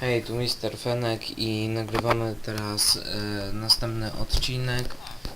Hej, tu Mister Fenek i nagrywamy teraz e, następny odcinek.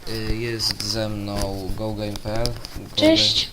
E, jest ze mną GoGame.pl. Cześć.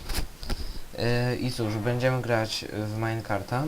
E, I cóż, będziemy grać w Minecarta.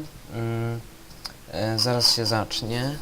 E, zaraz się zacznie.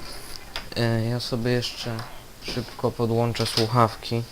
E, ja sobie jeszcze szybko podłączę słuchawki.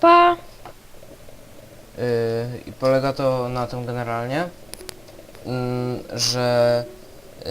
Pa. Yy, I polega to na tym generalnie, mm, że yy,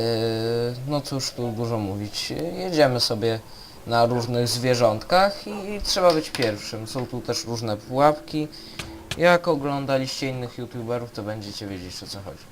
no cóż tu dużo mówić, jedziemy sobie na różnych zwierzątkach i trzeba być pierwszym. Są tu też różne pułapki. Jak oglądaliście innych youtuberów, to będziecie wiedzieć o co chodzi.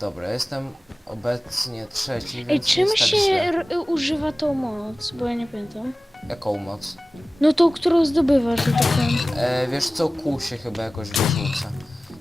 Dobra, jestem obecnie trzeci, Ej, więc czym jest tak się używa tą moc? Bo ja nie pamiętam. Jaką moc? No tą, którą zdobywasz, że tak powiem. E, wiesz co, kół się chyba jakoś wyrzuca.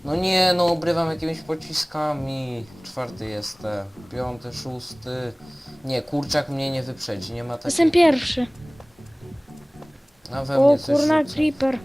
No nie, no obrywam jakimiś pociskami. Czwarty jestem, piąty, szósty. Nie, kurczak mnie nie wyprzedzi, nie ma takiego. Jestem pierwszy. A we O mnie coś kurna, rzuca. creeper.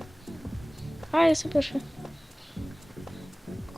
A, jestem pierwszy.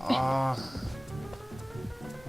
Ach.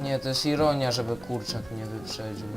Nie, to jest ironia, żeby kurczak mnie wyprzedził.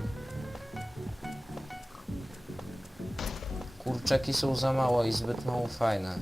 Kurczaki są za mało i zbyt mało fajne.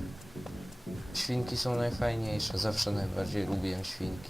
Świnki są najfajniejsze, zawsze najbardziej lubiłem świnki.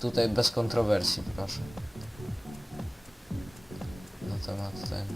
Tutaj bez kontrowersji, proszę. Na temat tego.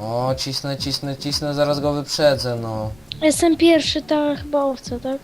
O, cisnę, cisnę, cisnę, zaraz go wyprzedzę, no. Jestem pierwszy, ta chyba owca, tak?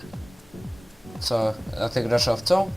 Co, a ty grasz owcą?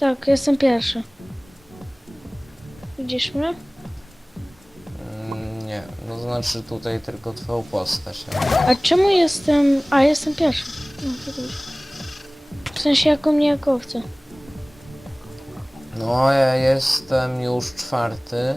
Tak, jestem pierwszy. Widzisz mnie? Znaczy tutaj tylko twoją postać. A czemu jestem... A, jestem pierwszy. No, to dobrze. W sensie jako mnie jako owca. No, ja jestem już czwarty.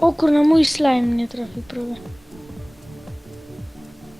O kurna, mój slime mnie trafił prawie.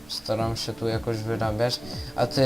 Staram się tu jakoś wyrabiać. A ty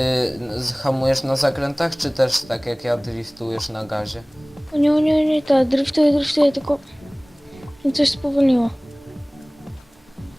hamujesz na zakrętach, czy też tak jak ja driftujesz na gazie? O nie, o nie, o nie, ta driftuję, driftuję, tylko... Mi coś spowolniło.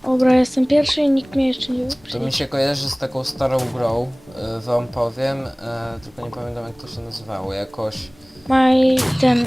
Dobra, jestem pierwszy i nikt mnie jeszcze nie To mi wyprzedzi. się kojarzy z taką starą grą, y, wam powiem, y, tylko nie pamiętam jak to się nazywało, jakoś... Maj ten... Y...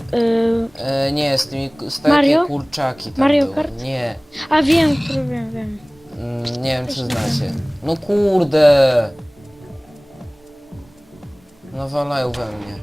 Y, nie, z tymi, z takie Mario? kurczaki tam Mario były. Kart? Nie, A wiem, który wiem, wiem. Mm, nie wiem czy znacie. No kurde! Nawalają we mnie.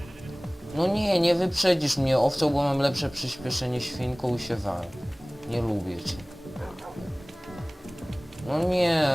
No nie, nie wyprzedzisz mnie owcą, bo mam lepsze przyspieszenie świnką i się wal. Nie lubię cię. No nie.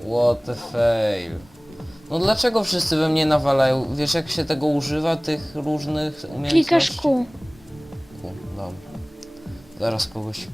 What the fail. No dlaczego wszyscy we mnie nawalają? Wiesz jak się tego używa, tych różnych umiejętności? Klikasz kół. Ku, Dobra. Zaraz kogoś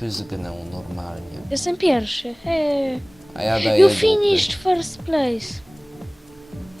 pyzgnę normalnie. Jestem pierwszy. Hey. A ja daję You dupy, finished first place.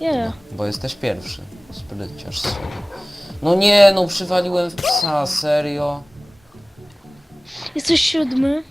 Yeah. Bo jesteś pierwszy. Spryciarz sobie. No nie, no przywaliłem w psa, serio. Jesteś siódmy.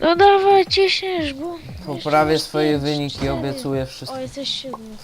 No dawaj, ciśniesz, bo... Poprawię swoje pięć, wyniki, cztery. obiecuję O, wszystko. jesteś siódmy.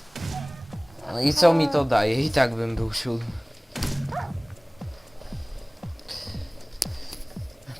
No i co mi to daje? I tak bym był siódmy.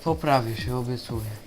Poprawię się, obiecuję.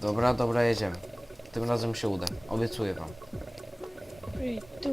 Dobra, dobra, jedziemy. Tym razem się uda. Obiecuję wam. Three, two.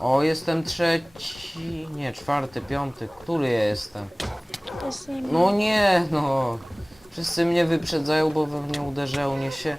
O, jestem trzeci, nie, czwarty, piąty, który ja jestem? No nie, no. Wszyscy mnie wyprzedzają, bo we mnie uderzają, nie się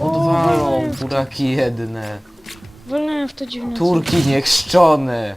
odwalą, buraki jedne. Walnąłem w to dziwne Turki niechrzczone.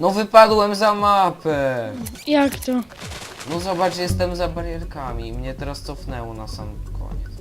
No wypadłem za mapę. Jak to? No zobacz, jestem za barierkami i mnie teraz cofnęło na sam koniec.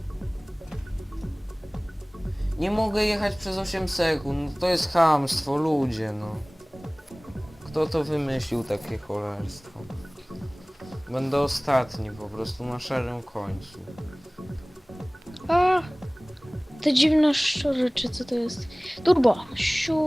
Nie mogę jechać przez 8 sekund, no to jest chamstwo, ludzie, no. Kto to wymyślił takie cholerstwo? Będę ostatni po prostu na szarym końcu. A! Te dziwne szczury, czy co to jest? Turbo. Siu.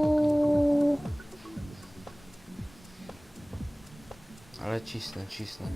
Ale cisnę, cisnę.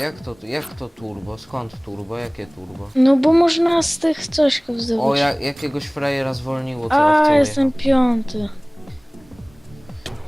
Jak to, jak to turbo? Skąd turbo? Jakie turbo? No bo można z tych cośków zdobyć. O, ja, jakiegoś frajera zwolniło, co A, jestem piąty.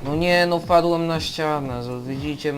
No nie, no wpadłem na ścianę. Widzicie,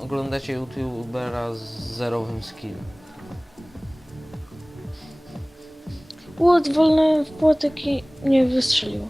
oglądacie youtubera z zerowym skillem. Łód wolny w płotek i nie wystrzelił.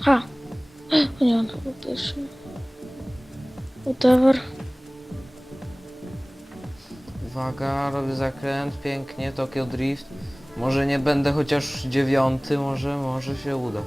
Ha! Nie, on chyba pierwszy. Whatever. Uwaga, robię zakręt, pięknie, Tokyo Drift. Może nie będę chociaż dziewiąty, może, może się uda.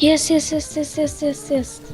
Jest, jest, jest, jest, jest, jest, jest.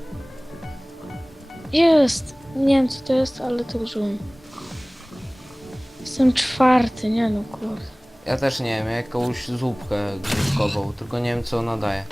Jest. Nie wiem co to jest, ale to użyłem. Jestem czwarty, nie no kurde. Ja też nie wiem, jakąś zupkę grzybkową, tylko nie wiem co ona daje.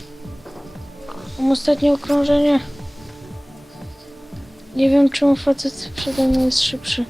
Mam ostatnie okrążenie. Nie wiem czemu facet przede mną jest szybszy.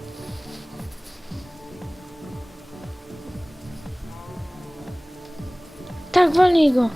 Tak, walnij go.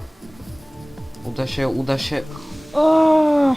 Uda się, uda się. O,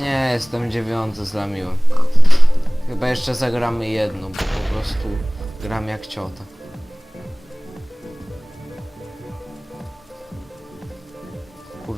Nie, jestem dziewiąty, zlamiłem. Chyba jeszcze zagramy jedno, bo po prostu gram jak ciota.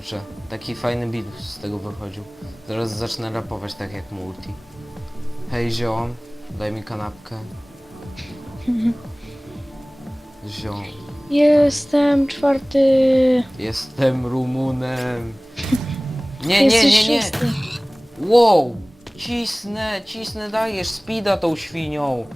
Kurczę, taki fajny beat z tego wychodził. Zaraz zacznę rapować tak jak multi. Hej ziom, daj mi kanapkę. Ziom, jestem czwarty. jestem Rumunem. Nie, nie, Jesteś nie, nie. szósty. Wow! Cisnę, cisnę, dajesz speeda tą świnią.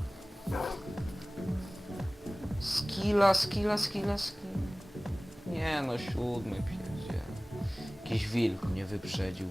Skilla, skilla, skilla, skilla. Nie no, siódmy. Jakiś wilk mnie wyprzedził.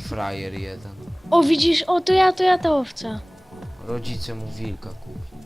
Frajer jeden. O, widzisz, o, to ja, to ja ta owca. Rodzice mu wilka kupili.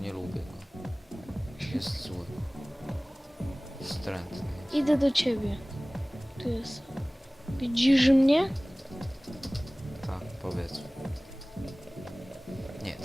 Nie lubię go. Jest zły. Wstrętny. Idę do ciebie. Tu jest. Widzisz mnie?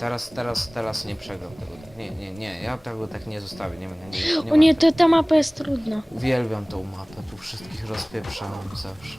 Teraz, teraz, teraz nie przegram tego. Nie, nie, nie, ja tego tak nie zostawię, nie będę. Nie, nie O nie, to ta mapa jest trudna. Uwielbiam tą mapę, tu wszystkich rozpieprzałem zawsze.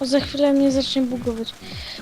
O, za chwilę mnie zacznie bugować.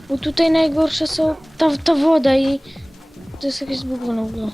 Bo tutaj najgorsze są ta, ta woda i to jest jakieś zbugowane w ogóle.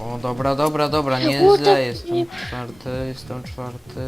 O, dobra, dobra, dobra, nie O, to- źle, jestem nie- czwarty, jestem czwarty,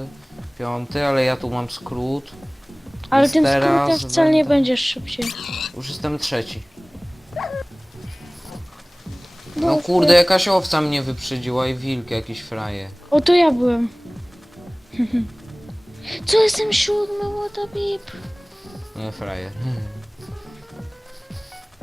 piąty, ale ja tu mam skrót. Ale Więc tym teraz skrótem wcale nie będę- będziesz szybciej. Już jestem trzeci. Bo- No kurde, jakaś owca mnie wyprzedziła i wilk jakiś fraje. O, to ja byłem. Co, jestem siódmy, what a beep. Nie, frajer.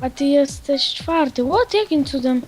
A ty jesteś czwarty. What? Jakim cudem?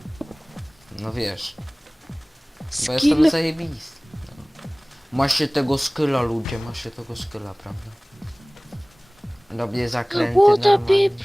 No wiesz, bo Skill. jestem zajebisty. Ma się tego skyla ludzie, ma się tego skyla, prawda? Robię zakręty What a normalnie. beep.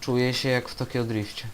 Czuję się jak w Tokio Drifcie.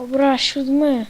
Dobra, siódmy.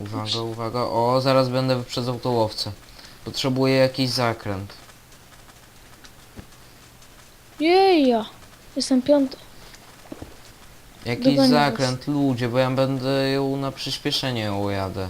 Uwaga, uwaga. O, zaraz będę wyprzedzał owcę. Potrzebuję jakiś zakręt. Jeja. Jestem piąty. Jakiś Dogonię zakręt, ludzie, bo ja będę ją na przyspieszenie ją jadę.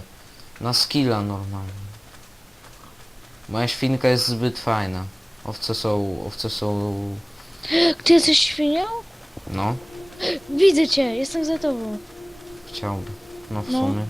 Na skilla normalnie. Moja świnka jest zbyt fajna. Owce są, owce są, Ty jesteś świnią? no, Widzę cię, jestem za tobą. Chciałbym. No w No. sumie,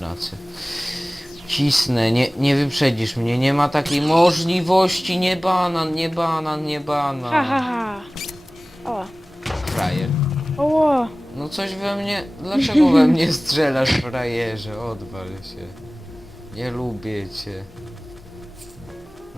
rację. Cisnę, nie, nie wyprzedzisz mnie, nie ma takiej możliwości, nie banan, nie banan, nie banan. Ha, ha, ha. O, Frajer. o, No coś we mnie... Dlaczego we mnie strzelasz, frajerze? Odwal się. Nie lubię cię.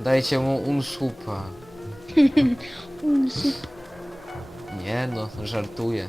Dajcie mu unsupa. Nie no, żartuję.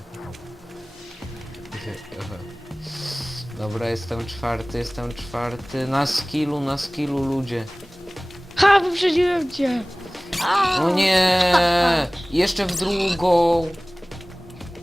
Dobra, jestem czwarty, jestem czwarty. Na skillu, na skillu ludzie. Ha, wyprzedziłem cię. O nie! Jeszcze w drugą!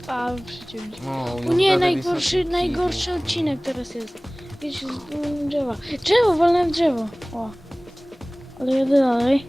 A, wyprzedziłem cię. O już nie, będę najgorszy, wysoki najgorszy odcinek teraz jest. Wiecie, z drzewa. Drzewo, walnąłem w drzewo. O. Ale jadę dalej.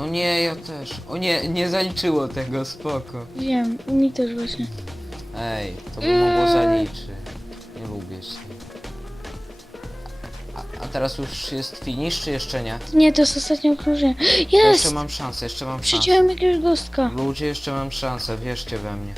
No nie, ja też. O nie, nie zaliczyło tego, spoko. Wiem, mi też właśnie. Ej, to by mogło Eee. zaliczyć. Nie lubię się. A, a teraz już jest finish, czy jeszcze nie? Nie, to jest ostatnie okrążenie. To Jeszcze Jest! mam szansę, jeszcze mam szansę. Przyciąłem jakiegoś gostka. Ludzie, jeszcze mam szansę, wierzcie we mnie.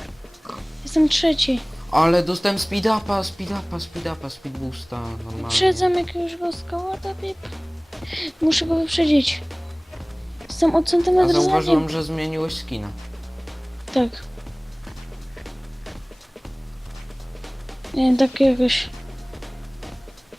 Jestem trzeci. Ale dostałem speed upa, speed upa, speed upa, speed boosta, normalnie. Wyprzedzam jakiegoś gostka. What the. Muszę go wyprzedzić. Jestem od A centymetra za nim. zauważyłem, że zmieniłeś skina. Tak. Nie, tak jakoś...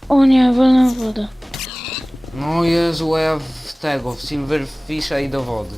O nie, wolna woda. No Jezu, a ja w tego, w Silverfisha i do wody.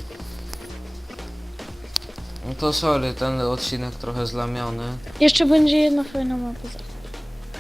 No to sorry, ten odcinek trochę zlamiony. Jeszcze będzie jedna fajna mapa.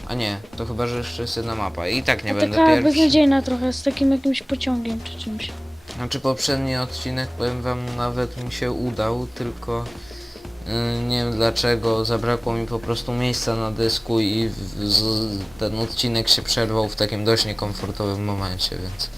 A nie, to chyba, że jeszcze jest jedna mapa. I tak nie A będę taka pierwszy. beznadziejna trochę, z takim jakimś pociągiem czy czymś. Znaczy poprzedni odcinek, powiem wam, nawet mi się udał, tylko yy, nie wiem dlaczego, zabrakło mi po prostu miejsca na dysku i w, z, ten odcinek się przerwał w takim dość niekomfortowym momencie, więc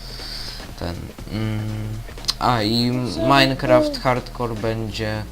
ten... Mm, a i Minecraft Hardcore będzie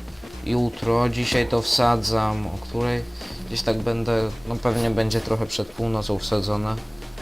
jutro, dzisiaj to wsadzam, o której? Gdzieś tak będę, no pewnie będzie trochę przed północą wsadzone.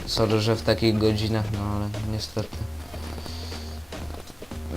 Sorry, że w takich godzinach, no ale niestety.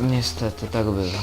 Niestety, tak bywa.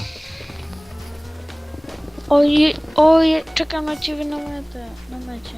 Oj, oj, czekam na ciebie na metę, na mecie.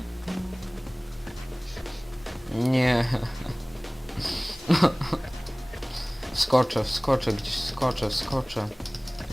Nie. Skoczę, wskoczę, gdzieś skoczę, wskoczę.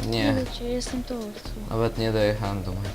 Nie, Wiecie, jestem tu. tu. nawet nie dojechałem do mety.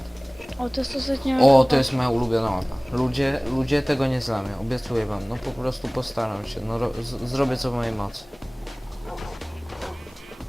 O, to jest ostatnia O, to jest moja ulubiona mapa. Ludzie, ludzie tego nie zlamią, obiecuję wam. No po prostu postaram się, no ro- z- zrobię co w mojej mocy.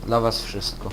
Dla was wszystko.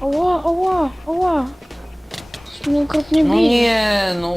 Oła, oła, oła. Okropnie No bije. nie, no.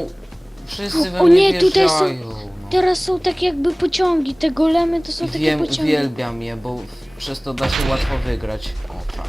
Wszyscy we O mnie nie, tutaj są- wjeżdżają, no. Teraz są takie jakby pociągi, te golemy to są takie Wiem, pociągi. uwielbiam je, bo przez to da się łatwo wygrać. O tak.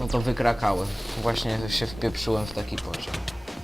No to wykrakałem. Właśnie się wpieprzyłem w taki pociąg.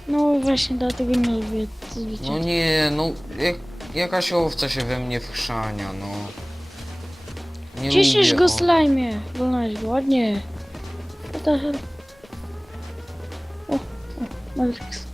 No właśnie, dlatego nie lubię zwycięstwa. No nie, no jak, jakaś owca się we mnie wchrzania, no. Nie lubię go o- slajmie. Wolnałeś go, ładnie. What the hell? O, o, Matrix.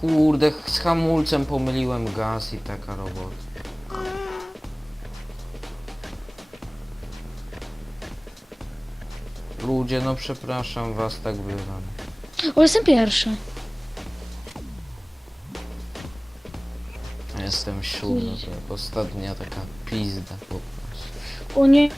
Kurde, z hamulcem pomyliłem gaz i taka robota. Ludzie, no przepraszam was, tak bywam. O, jestem pierwszy. Jestem siódmy, to ostatnia taka pizda po prostu. O nie,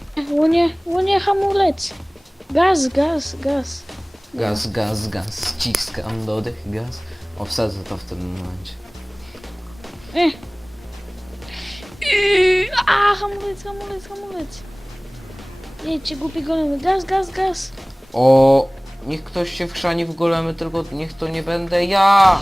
o nie, o nie, hamulec. Gaz, gaz, gaz. Gaz, gaz, gaz, ściskam dodech, gaz. O, wsadzę to w tym momencie. Yy, A, hamulec, hamulec, hamulec. Jedźcie, głupi golemy. Gaz, gaz, gaz. O, niech ktoś się wchrzani w golemy, tylko niech to nie będę ja!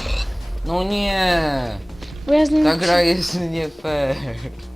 No nie! Bo ja z nim... Ta gra jest nie fair.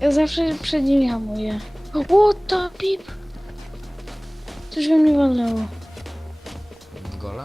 Ja zawsze przed nimi hamuję. O, to pip. Coś we mnie walnęło. Gola?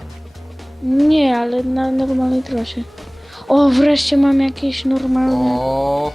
Nie, ale na normalnej trasie. O, wreszcie mam jakieś normalne... O,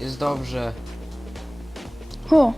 jest dobrze. O!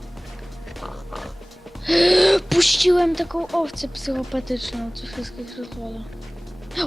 Puściłem taką owcę psychopatyczną, co wszystkich rozwala.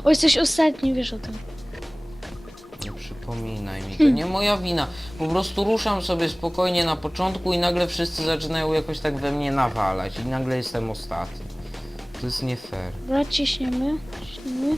O, jesteś ostatni, wiesz o tym. Przypominaj mi, to nie moja wina. Po prostu ruszam sobie spokojnie na początku i nagle wszyscy zaczynają jakoś tak we mnie nawalać i nagle jestem ostatni. To jest nie fair. Dobra, ciśniemy, ciśniemy.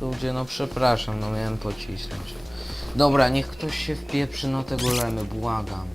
Ludzie, no przepraszam, no miałem pocisnąć. Dobra, niech ktoś się wpieprzy na te golemy, błagam.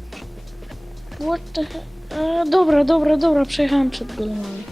What the he- e, Dobra, dobra, dobra, przejechałem przed golemami.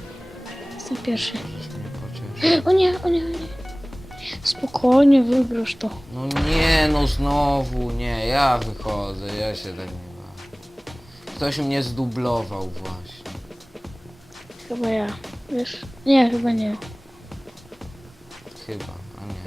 Jestem pierwszy. Żeś mnie pocieszył. O nie, o nie, o nie. Spokojnie, wygrasz to. No nie, no znowu, nie, ja wychodzę, ja się tak nie bawię. Ktoś mnie zdublował właśnie. Chyba ja, wiesz? Nie, chyba nie. Chyba, a nie.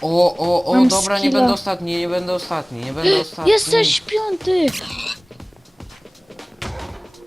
O, o, o, Mam dobra, nie skilla. będę ostatni, nie będę ostatni, nie będę ostatni. Jesteś piąty!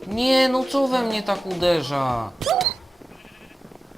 Nie, no co we mnie tak uderza?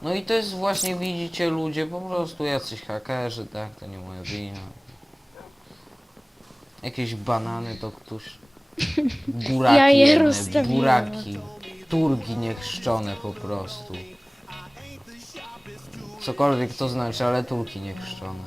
No i to jest właśnie, widzicie, ludzie, po prostu jacyś hakerzy, tak, to nie moja wina. Jakieś banany to ktoś... Buraki Ja je jedne, rozstawiłam. buraki, turgi niechrzczone po prostu. Cokolwiek to znaczy, ale turki niechrzczone.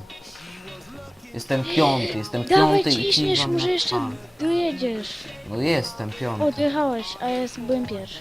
Jestem piąty, jestem Dawaj piąty i ciśniesz, kiwam może na jeszcze A. dojedziesz. No jestem piąty. O, dojechałeś, a ja jest- byłem pierwszy.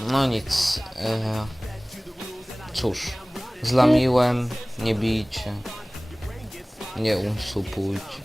No nic. E, cóż. Zlamiłem, nie bijcie. Nie unsupujcie.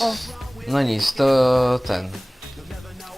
O, No nic, to ten.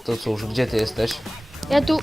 To cóż, gdzie ty jesteś? ja tu...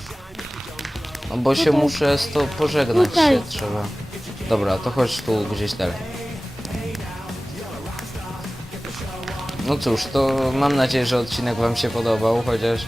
No bo się Tutaj. muszę z to pożegnać Tutaj. się trzeba. Dobra, to chodź tu gdzieś dalej. No cóż, to mam nadzieję, że odcinek wam się podobał, chociaż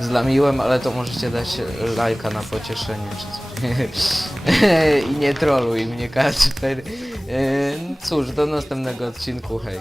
zlamiłem, ale to możecie dać lajka na pocieszenie czy coś. I nie troluj mnie Kacper. Cóż, do następnego odcinku, hej.